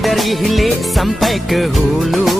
dari hilir sampai ke hulu.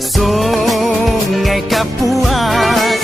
Sungai Kapuas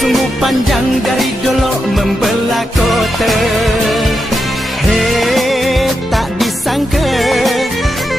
Sungguh panjang dari dolok membelah kota. Hei tak disangka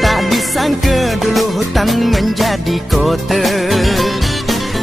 Tak disangka dulu hutan menjadi kota.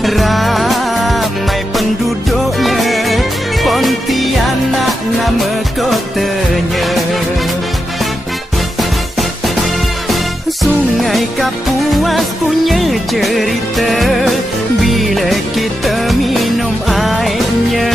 Ramai penduduknya Pontianak nama kotanya Sungai Kapuas punya cerita. Bila kita minum airnya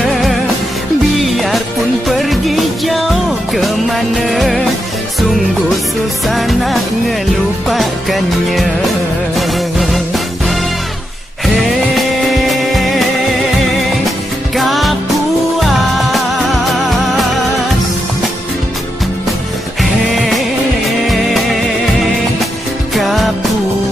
Biarpun pergi jauh ke mana Sungguh susah nak ngelupakannya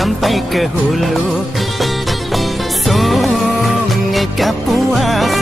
sampai ke hulu. Sungai Kapuas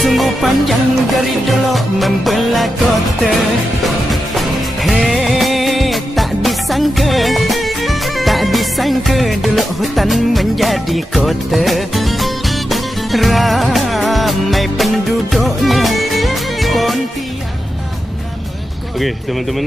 Sungguh panjang dari dolok membelah kota. Hei, tak disangka Tak disangka dulu hutan menjadi kota. Ramai penduduknya Pontianak. Nama kota Oke teman-teman,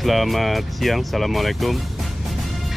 selamat siang, Assalamualaikum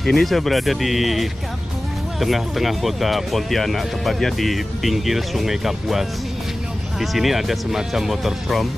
Ini saya berada di tengah-tengah kota Pontianak, tepatnya di pinggir sungai Kapuas Di sini ada semacam waterfront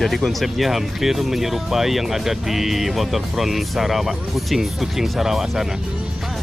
Jadi konsepnya hampir menyerupai yang ada di waterfront Sarawak, Kucing, Kucing Sarawak sana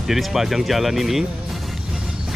Jadi sepanjang jalan ini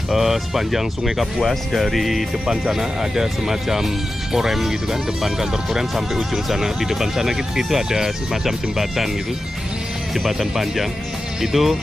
eh, sepanjang Sungai Kapuas dari depan sana ada semacam korem gitu kan, depan kantor korem sampai ujung sana. Di depan sana itu, itu ada semacam jembatan gitu, jembatan panjang. Itu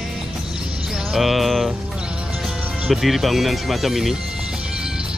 eh, berdiri bangunan semacam ini.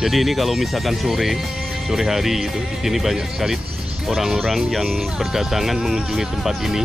Jadi ini kalau misalkan sore, sore hari itu di sini banyak sekali orang-orang yang berdatangan mengunjungi tempat ini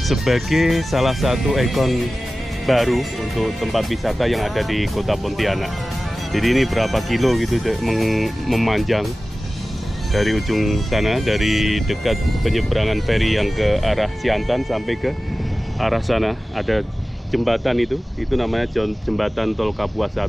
sebagai salah satu ikon baru untuk tempat wisata yang ada di kota Pontianak. Jadi ini berapa kilo gitu memanjang dari ujung sana, dari dekat penyeberangan feri yang ke arah Siantan sampai ke arah sana ada jembatan itu, itu namanya jembatan Tol Kapuas 1.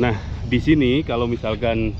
Nah, di sini kalau misalkan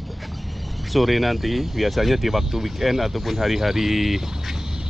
sore nanti, biasanya di waktu weekend ataupun hari-hari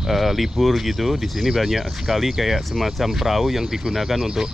eh, libur gitu, di sini banyak sekali kayak semacam perahu yang digunakan untuk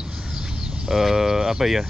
eh, apa ya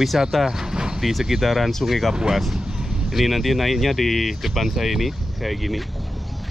wisata di sekitaran Sungai Kapuas. Ini nanti naiknya di depan saya ini kayak gini.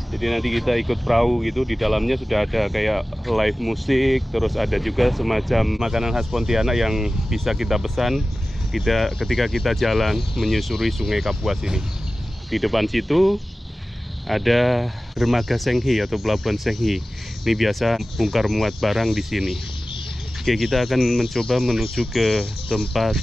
Jadi nanti kita ikut perahu gitu, di dalamnya sudah ada kayak live musik, terus ada juga semacam makanan khas Pontianak yang bisa kita pesan kita ketika kita jalan menyusuri Sungai Kapuas ini. Di depan situ ada dermaga Senghi atau pelabuhan Senghi. Ini biasa bongkar muat barang di sini. Oke, kita akan mencoba menuju ke tempat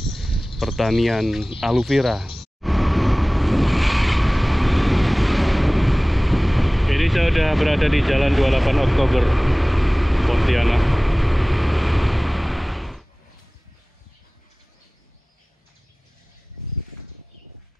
pertanian aloe vera. Ini saya sudah berada di Jalan 28 Oktober, Pontianak.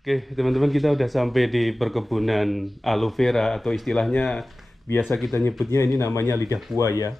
Oke, teman-teman kita udah sampai di perkebunan aloe vera atau istilahnya biasa kita nyebutnya ini namanya lidah buaya.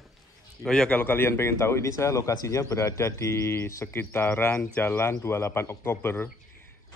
Oh ya, kalau kalian pengen tahu ini saya lokasinya berada di sekitaran Jalan 28 Oktober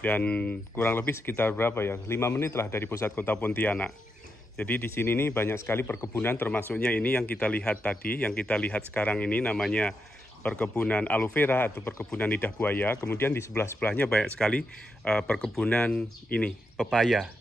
dan kurang lebih sekitar berapa ya? 5 menit lah dari pusat kota Pontianak. Jadi di sini nih banyak sekali perkebunan termasuknya ini yang kita lihat tadi, yang kita lihat sekarang ini namanya perkebunan aloe vera atau perkebunan lidah buaya. Kemudian di sebelah-sebelahnya banyak sekali eh, perkebunan ini, pepaya.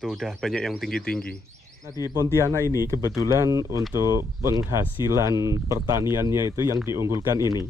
Tuh udah banyak yang tinggi-tinggi. Nah, di Pontianak ini kebetulan untuk penghasilan pertaniannya itu yang diunggulkan ini.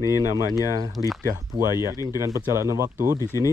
Ini namanya lidah buaya. Seiring dengan perjalanan waktu di sini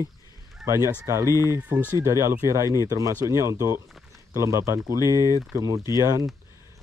banyak sekali fungsi dari aloe vera ini termasuknya untuk kelembapan kulit, kemudian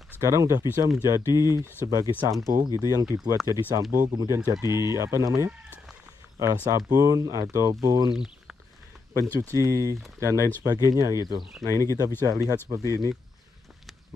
sekarang udah bisa menjadi sebagai sampo gitu yang dibuat jadi sampo kemudian jadi apa namanya eh, sabun ataupun pencuci dan lain sebagainya gitu. Nah ini kita bisa lihat seperti ini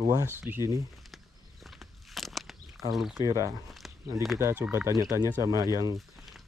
luas di sini aloe vera. Nanti kita coba tanya-tanya sama yang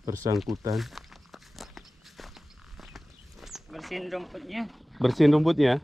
bersangkutan. bersihin rumputnya Bersihin rumputnya.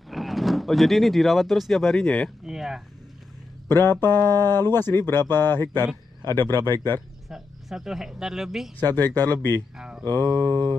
Oh jadi ini dirawat terus tiap harinya ya? iya Berapa luas ini? Berapa hektar? Ada berapa hektar? Sa- satu hektar lebih Satu hektar lebih. Oh. Oh,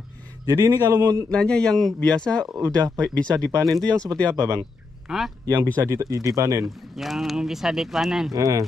jadi ini kalau mau nanya yang biasa udah bisa dipanen itu yang seperti apa bang? Hah? Yang bisa di- dipanen? yang bisa dipanen Nah,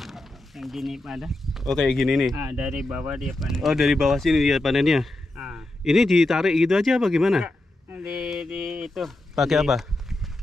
yang gini pada oh kayak gini nih. ah dari bawah dia panen Oh dari bawah sini dia panennya. ah Ini ditarik gitu aja apa gimana? di di itu Pakai apa?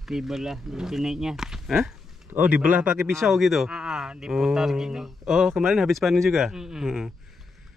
Dibelah di sininya Hah? Oh dibelah pakai pisau gitu. ah, ah diputar Oh. gitu Oh kemarin habis panen juga. Mm-mm. Heeh.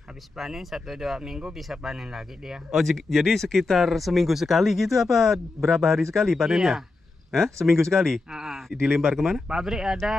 habis panen satu dua minggu bisa panen lagi dia Oh jadi sekitar seminggu sekali gitu apa berapa hari sekali panennya? Hah? Seminggu sekali? ah, ah. Dilempar ke mana? pabrik ada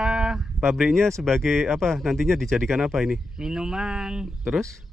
Pabriknya sebagai apa? Nantinya dijadikan apa ini? minuman Terus?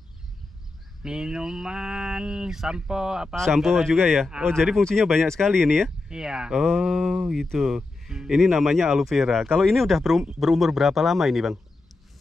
Minuman sampo apa Sampo juga ya? Oh Ah. jadi fungsinya banyak sekali ini ya? iya Oh gitu. Hmm. Ini namanya aloe vera. Kalau ini udah berum- berumur berapa lama ini bang?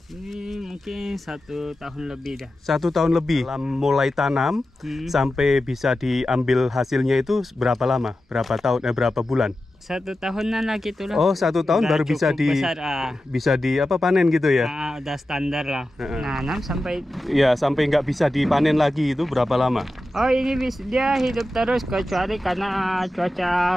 ini mungkin satu tahun lebih dah Satu tahun lebih. Dalam mulai tanam Hmm. sampai bisa diambil hasilnya itu berapa lama? Berapa tahun? Eh, berapa bulan? Satu tahunan lah gitu lah Oh satu tahun Udah baru bisa di besar, ah. bisa di apa panen gitu ya? Ah, udah standar lah Heeh. nanam sampai Iya sampai nggak bisa dipanen lagi itu berapa lama? oh ini bis, dia hidup terus kecuali karena cuaca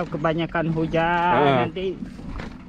kebanyakan hujan Ah. nanti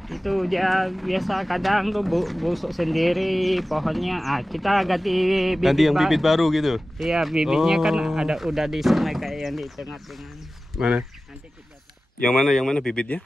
itu dia biasa kadang tuh bu- busuk sendiri pohonnya ah kita ganti bibit Nanti yang ba- bibit baru gitu? iya bibitnya kan Oh. ada udah di sana kayak yang di tengah-tengah Mana? Yang mana? Yang mana bibitnya?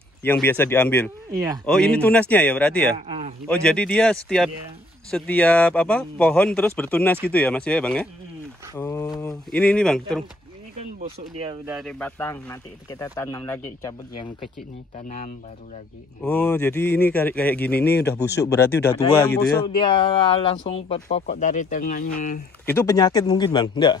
Yang biasa diambil? iya Oh ini tunasnya ya berarti ya? Ah, ah, Oh dia- jadi dia setiap dia- setiap apa pohon terus bertunas gitu ya Mas ya Bang ya? Hmm. Oh, ini ini Bang. Terus Ini kan busuk dia dari batang, nanti kita tanam lagi cabut yang kecil nih, tanam baru lagi. Oh, jadi ini kayak kayak gini nih udah busuk berarti udah Ada tua yang gitu ya. busuk dia langsung berpokok dari tengahnya. Itu penyakit mungkin, Bang? Enggak.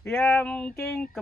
Ya mungkin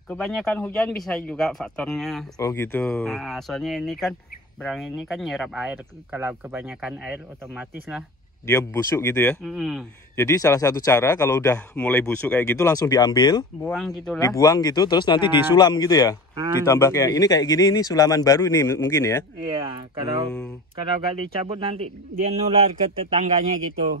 kebanyakan hujan bisa juga faktornya. Oh, gitu. Nah, soalnya ini kan berang ini kan nyerap air, kalau kebanyakan air otomatis lah. Dia busuk gitu ya. Mm-mm. Jadi salah satu cara kalau udah mulai busuk kayak gitu langsung diambil, Buang gitulah. dibuang gitu terus nanti Ah. disulam gitu ya. Ah, Ditambah kayak ini kayak gini ini sulaman baru ini mungkin ya. Iya, kalau Hmm. kalau gak dicabut nanti dia nular ke tetangganya gitu.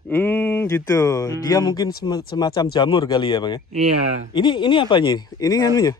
Hmm, gitu. Dia mungkin sem- semacam jamur kali ya, Bang ya. Iya. Ini ini apa ini? Ini anunya?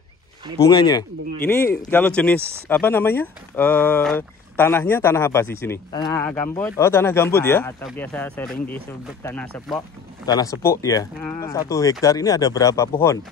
Bunganya. bunga. Ini kalau jenis apa namanya? Eh tanahnya tanah apa sih sini? Tanah gambut. Oh, tanah gambut ya. Ah, Atau biasa sering disebut tanah sepok. Tanah sepuk ya. Ah. Satu hektar ini ada berapa pohon?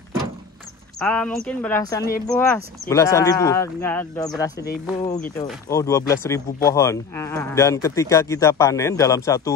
Ah, mungkin belasan ribu lah. Sekitar Belasan ribu? Nggak dua belas ribu gitu. Oh, 12.000 pohon. Ah, ah. Dan ketika kita panen dalam satu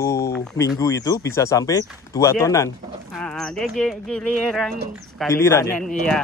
minggu itu bisa sampai 2 Dia- tonan. Ah, dia gi- giliran sekali Giliran ya? iya.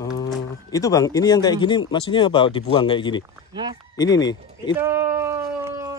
Oh, itu Bang, ini yang kayak gini maksudnya apa? Dibuang kayak gini. Nah, Ini nih. It- itu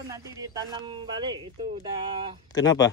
nanti ditanam balik itu udah kenapa?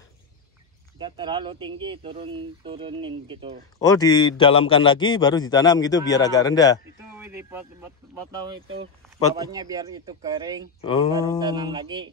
udah terlalu tinggi turun turunin gitu. Oh, didalamkan lagi baru ditanam gitu biar agak rendah. Itu dipotong itu Pot- bawahnya biar itu kering. Oh. baru tanam lagi.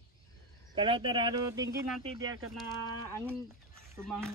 Kalau terlalu tinggi nanti dia kena angin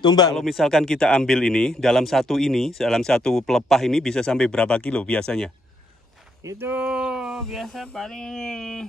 tumbang. Kalau misalkan kita ambil ini dalam satu ini, dalam satu pelepah ini bisa sampai berapa kilo biasanya? Itu biasa paling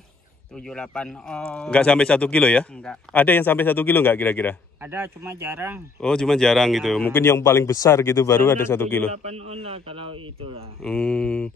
78 oh. Nggak sampai satu kilo ya? Enggak. Ada yang sampai satu kilo nggak kira-kira? Ada cuma jarang. Oh, cuma jarang gitu. Mungkin yang paling besar gitu baru ada satu kilo. 78 on lah kalau itulah. Hmm,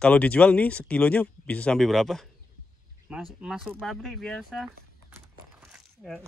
kalau dijual nih sekilonya bisa sampai berapa? Mas, masuk pabrik biasa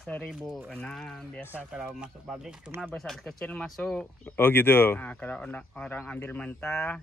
seribu enam biasa kalau masuk pabrik cuma besar kecil masuk Oh gitu. nah kalau orang, ambil mentah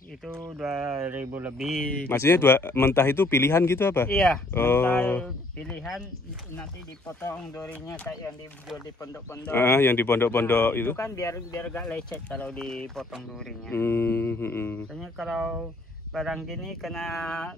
itu dua ribu lebih Maksudnya dua mentah itu pilihan gitu apa? iya mentah Oh. pilihan nanti dipotong dorinya kayak yang dijual di pondok-pondok Ah, yang di pondok-pondok Nah, itu. kan biar biar gak lecet kalau dipotong dorinya Hmm, hmm, hmm. soalnya kalau barang gini kena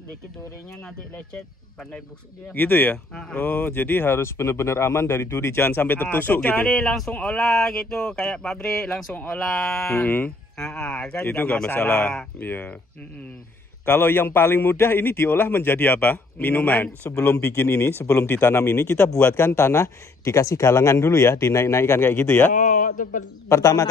dikit durinya nanti lecet pandai busuk dia Gitu ya? Ah. Oh, jadi harus benar-benar aman dari duri, jangan sampai tertusuk gitu. kecuali langsung olah gitu kayak pabrik langsung olah Hmm, ah, kan itu nggak nggak masalah. Iya. Mm-mm. Kalau yang paling mudah ini diolah menjadi apa? Minuman. Sebelum bikin ini, sebelum ditanam ini, kita buatkan tanah dikasih galangan dulu ya, dinaik-naikkan kayak gitu ya. Oh, itu per- Pertama tanam-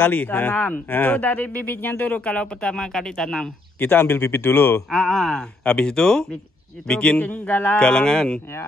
kali, tanam. ha. Itu dari bibitnya dulu kalau pertama kali tanam. Kita ambil bibit dulu. Ah. Habis itu Bi- itu Bikin galang, galangan. Ya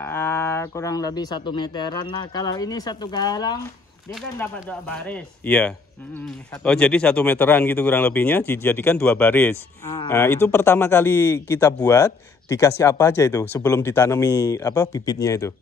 kurang lebih satu meteran lah. Kalau ini satu galang, dia kan dapat dua baris. Iya. Hmm, satu Oh jadi satu meteran gitu kurang lebihnya dijadikan dua baris. Ah. Nah, itu pertama kali kita buat dikasih apa aja itu sebelum ditanami apa bibitnya itu?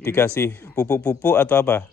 Dikasih pupuk-pupuk atau apa?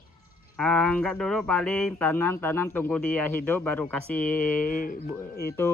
Ah, enggak dulu paling tanam-tanam tunggu dia hidup baru kasih itu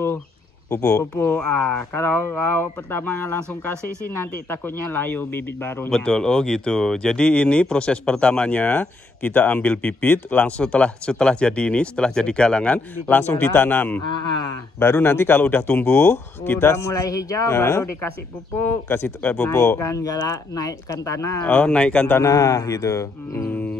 Pupuk. pupuk. Ah, kalau, kalau pertama langsung kasih sih nanti takutnya layu bibit barunya. Betul. Oh gitu. Jadi ini proses pertamanya kita ambil bibit langsung setelah setelah jadi ini setelah jadi galangan langsung ditanam. Ah, ah. Baru nanti kalau udah tumbuh Udah kita mulai hijau Ah. baru dikasih pupuk. kasih eh, pupuk. Naikkan galak, naikkan tanah. Oh naikkan tanah gitu. Hmm.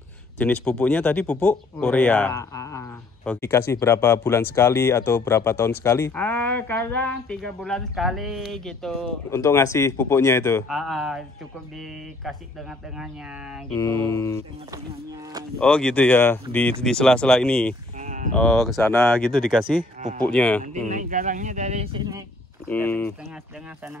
Jenis pupuknya tadi pupuk urea. Ah, ah, ah. Oh, dikasih berapa bulan sekali atau berapa tahun sekali Ah, kadang tiga bulan sekali gitu. untuk ngasih pupuknya itu? Ah, ah, cukup dikasih tengah-tengahnya gitu. Hmm. Tengah-tengahnya. Gitu. Oh gitu ya di di sela-sela ini. Ah, Oh ke sana gitu dikasih pupuknya. nanti naik galangnya dari sini. Hmm. Setengah-setengah sana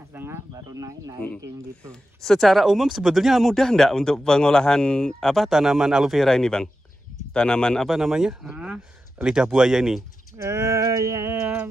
setengah baru naik naikin gitu. Secara umum sebetulnya mudah enggak untuk pengolahan apa tanaman aloe vera ini bang? Tanaman apa namanya? Ah. Lidah buaya ini. Eh, ya,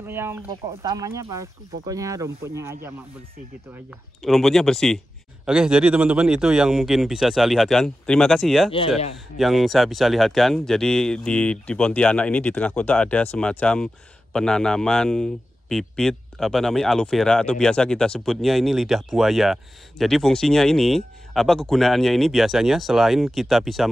yang pokok utamanya pokoknya rumputnya aja mak bersih gitu aja. Rumputnya bersih. Oke, jadi teman-teman itu yang mungkin bisa saya lihatkan. Terima kasih ya, Iya, sa- iya. yang saya bisa lihatkan. Jadi di di Pontianak ini di tengah kota ada semacam penanaman bibit apa namanya aloe vera atau biasa kita sebutnya ini lidah buaya. Jadi fungsinya ini apa kegunaannya ini biasanya selain kita bisa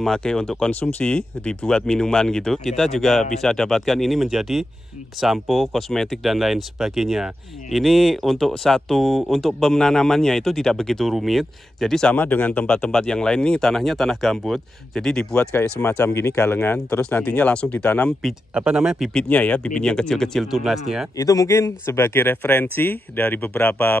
memakai untuk konsumsi dibuat minuman gitu, kita juga bisa dapatkan ini menjadi sampo, kosmetik dan lain sebagainya. Ini untuk satu untuk penanamannya itu tidak begitu rumit. Jadi sama dengan tempat-tempat yang lain ini tanahnya tanah gambut. Jadi dibuat kayak semacam gini galengan terus nantinya langsung ditanam bi- apa namanya bibitnya ya, bibit yang kecil-kecil tunasnya. Itu mungkin sebagai referensi dari beberapa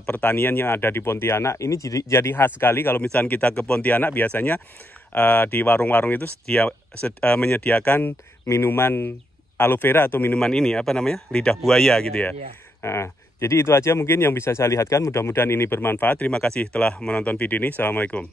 pertanian yang ada di Pontianak. Ini jadi, jadi khas sekali kalau misalnya kita ke Pontianak biasanya eh, di warung-warung itu sedia, sed- eh, menyediakan minuman aloe vera atau minuman ini apa namanya lidah buaya gitu ya. Iya. Nah, jadi itu aja mungkin yang bisa saya lihatkan. Mudah-mudahan ini bermanfaat. Terima kasih telah menonton video ini. Assalamualaikum.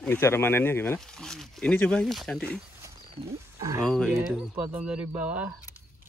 Ini cara manennya gimana? Ini coba ini cantik. ini. Oh itu. Potong dari bawah.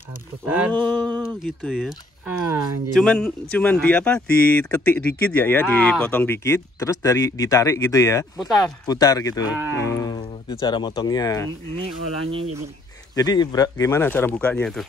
Ah, putar. Oh gitu ya. Ah, jadi- Cuman cuman di apa? Diketik dikit ya ya, dipotong dikit, terus dari ditarik gitu ya. putar. Putar gitu. Ah. Oh, itu cara motongnya. Ini olahnya gini. Jadi bra- gimana cara bukanya itu?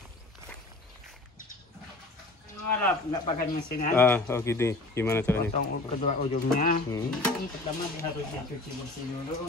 Ngarap nggak pakai mesin aja. Ah, oh gini. Gimana caranya? Potong kedua ujungnya. Hmm. Ini pertama harus dicuci bersih dulu.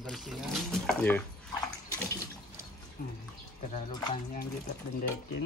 Dibersihkan. Iya. Hmm, terlalu panjang kita pendekin.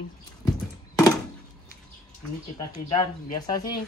Ini kita tidar. Biasa sih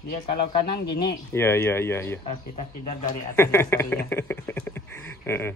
dia kalau kanan gini. Iya, iya, iya, iya. Ah, kita tidar dari atas saja. Heeh.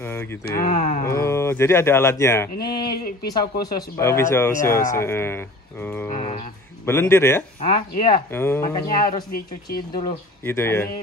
Oh gitu ya. Ah. Oh, jadi ada alatnya. Ini pisau khusus Oh, pisau ya. khusus. heeh. Oh. Ah. Belendir ya? Ah, iya. Oh. Makanya harus dicuci dulu. Gitu ya. Ini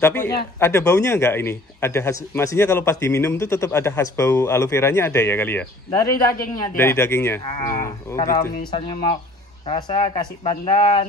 Tapi pokoknya- ada baunya nggak ini? Ada khas, maksudnya kalau pas diminum tuh tetap ada khas bau aloe veranya ada ya kali ya? dari dagingnya dia. Dari dagingnya. Ah, Hmm, Oh, kalau gitu. misalnya mau rasa kasih pandan.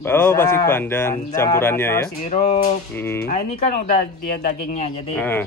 Oh, kasih pandan, campurannya atau ya. Sirup. Hmm. Nah, ini kan udah dia dagingnya jadi Ah,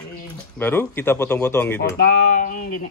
ini baru kita potong-potong gitu. potong gini.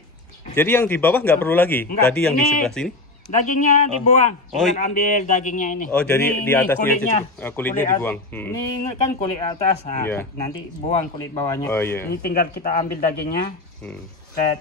Jadi yang di bawah nggak perlu lagi. Enggak, Tadi yang di ini- sebelah sini. Dagingnya dibuang. Oh, Tinggal ambil dagingnya ini. Oh, dari- Ini- di atasnya aja kulitnya. cukup. Ah, kulitnya Kulit dibuang. Hmm. Ini kan kulit atas. Nah, Iya. nanti buang kulit bawahnya. Oh, iya. Ini tinggal kita ambil dagingnya. Hmm. Seret.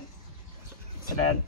Seret.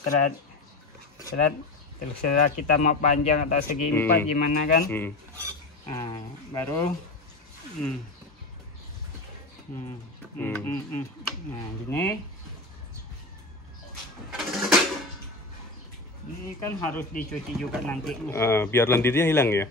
Seret. Seret. Terus setelah kita mau panjang atau segi Hmm. empat gimana kan? Hmm. Nah, baru hmm. Hmm. Hmm. Hmm. Hmm. Nah, gini. Ini kan harus dicuci juga nanti. Ah, biar lendirnya hilang ya.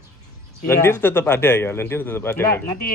Iya. Lendir tetap ada ya, lendir tetap ada. Enggak, nanti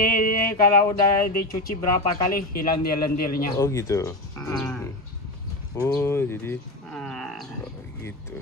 kalau udah dicuci berapa kali hilang dia lendirnya. Oh gitu. Ah. Hmm. Oh jadi Ah, oh, gitu.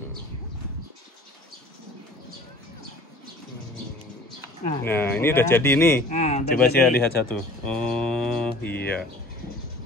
ah. Nah ini udah jadi nih. Udah Coba saya lihat satu. Oh iya.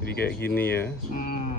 Jadi kayak gini ya. Hmm.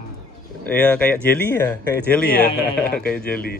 Ya kayak jelly ya, kayak jelly Iya, ya, iya, iya. kayak jelly.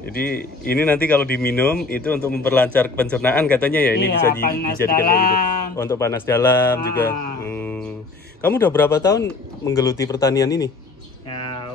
Jadi ini nanti kalau diminum itu untuk memperlancar pencernaan katanya ya ini Iya, bisa di, dijadikan gitu. dalam. Untuk panas dalam juga. Ah. Hmm. Kamu udah berapa tahun menggeluti pertanian ini?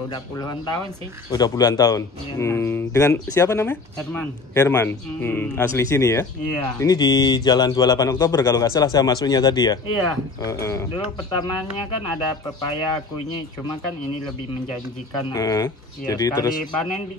Ya udah puluhan tahun sih, Udah puluhan tahun. Iya, Hmm, Dengan siapa namanya? Herman. Herman. Hmm, Asli sini ya. Iya. Ini di Jalan 28 Oktober kalau nggak salah saya masuknya tadi ya. Iya. Heeh. Dulu pertamanya kan ada pepaya kunyit, cuma kan ini lebih menjanjikan. Heeh. Ya, Jadi terus panen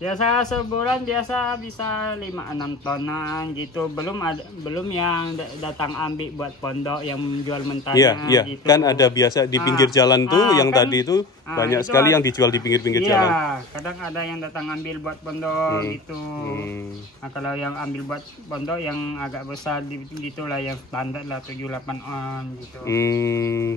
biasa sebulan biasa bisa 5 6 tonan gitu. Belum ada belum yang da- datang ambil buat pondok yang jual mentahnya Iya, iya. gitu. Kan ada biasa di pinggir Ah, jalan tuh ah, yang kan- tadi itu ah, banyak itu sekali ada- yang dijual di pinggir-pinggir Iya, jalan. kadang ada yang datang ambil buat pondok gitu. Hmm. Nah, kalau yang ambil buat pondok yang agak besar di gitulah yang standar lah 7 8 on gitu. Hmm,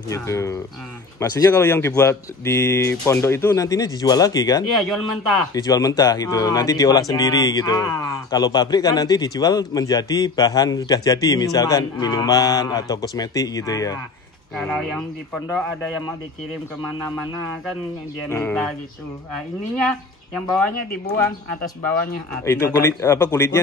gitu. Ah. Maksudnya kalau yang dibuat di pondok itu nantinya dijual lagi kan? Iya, jual mentah. Dijual mentah gitu. Ah, nanti dipajang. diolah sendiri gitu. Ah. Kalau pabrik kan nanti dijual menjadi bahan sudah jadi, misalkan ah. minuman atau kosmetik gitu ya. Nah, kalau yang di pondok ada yang mau dikirim ke mana-mana kan dia minta gitu. Nah, ininya yang bawahnya dibuang atas bawahnya. Ah, Itu kulit apa kulitnya, kulitnya.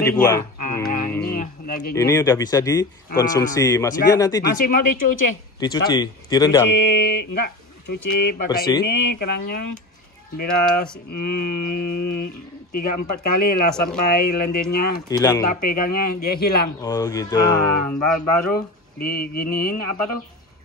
dibuang. Ah, Hmm. ini ya, dagingnya. Ini udah bisa dikonsumsi. Ah, Maksudnya enggak, nanti di- masih mau dicuci. dicuci, direndam. Cuci, enggak, cuci pakai Bersih? ini kerannya bila hmm, tiga empat kali lah sampai lendirnya Hilang. kita pegangnya dia hilang. Oh gitu. Ah, ba- baru diginiin apa tuh?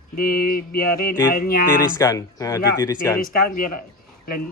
Dibiarin Di- airnya. tiriskan. Nah, Enggak, ditiriskan. tiriskan biar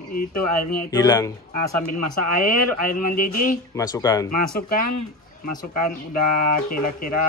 itu airnya itu Hilang. ah, sambil masak air, air mendidih, Masukkan. masukkan, masukkan udah kira-kira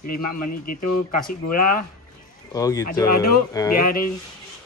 5 menit gitu kasih gula, Oh gitu. aduk-aduk, Eh, biarin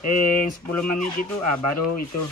eh 10 menit gitu, ah baru itu.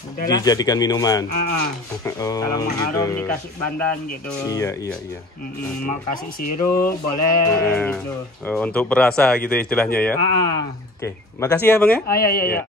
Udahlah. dijadikan minuman. Ah. Oh Kalau mau gitu. harum dikasih bandan gitu. Iya iya iya. Mm-mm, mau kasih sirup boleh Eh, gitu. oh, untuk perasa gitu istilahnya ya. Ah. Oke, makasih ya bang ya. Ah, iya, iya, iya.